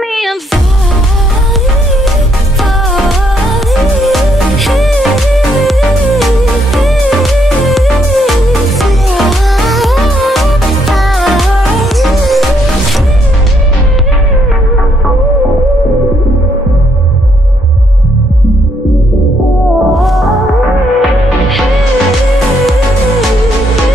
me. and